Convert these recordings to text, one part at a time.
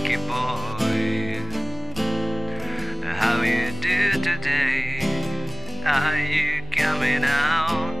boy. How you do today? Are you coming out?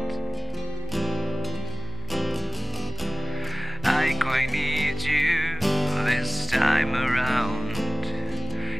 I quite need you this time around.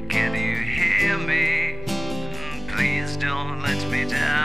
Can you hear me? Please don't let me down.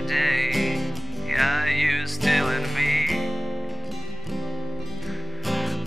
Today? Are you still in me?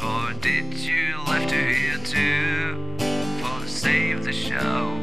Or did you left here too for save the show?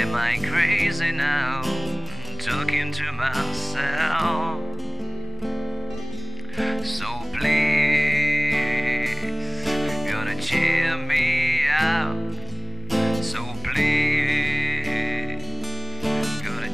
Am I crazy now? Talking to myself. So please,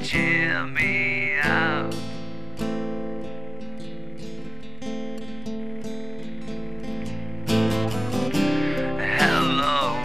cheer me up. Hello,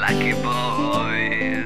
lucky boy.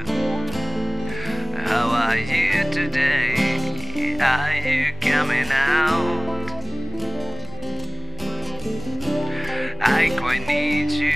How are you today? Are you coming out? I quite need you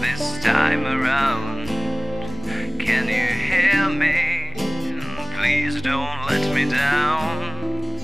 this time around. please don't let me down.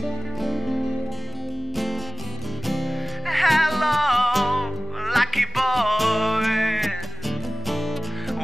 Hello, lucky boy.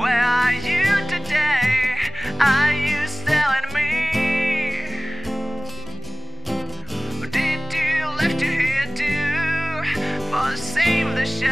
Where are you today? Are you still in me? Did you left you here too? For save the show.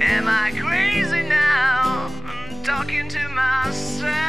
Am I crazy now? I'm talking to myself.